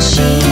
心。